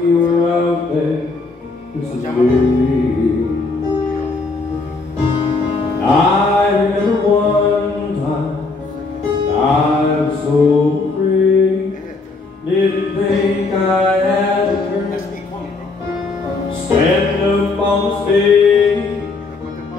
You were out there, this is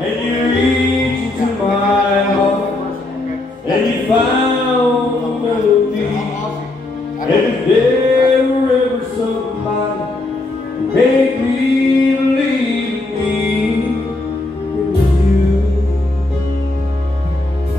and you reach into my heart. And you found a melody and if there ever somebody made me believe in me. It was you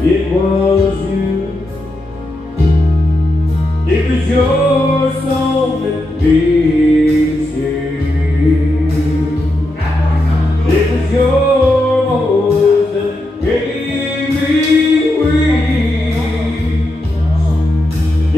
it was you. It was your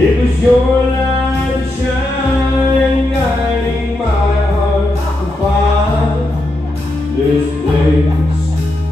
It was your light that shine, guiding my heart to find this place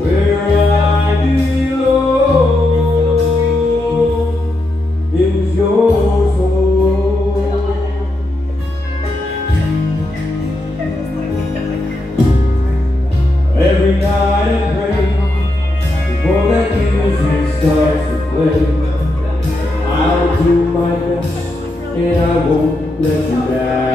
where I belong. It was your soul. Oh Every night I pray before that music starts to play.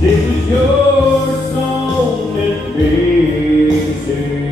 It was your song that sing. It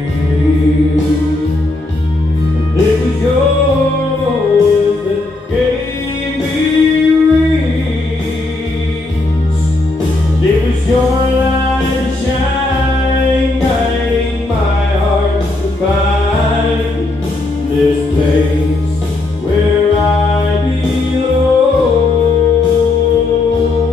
You're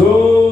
Sou